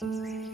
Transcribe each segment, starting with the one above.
嗯。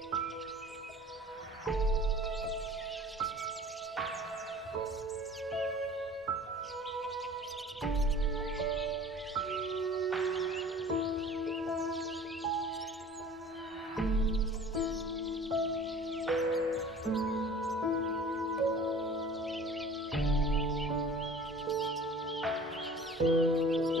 Música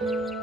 Música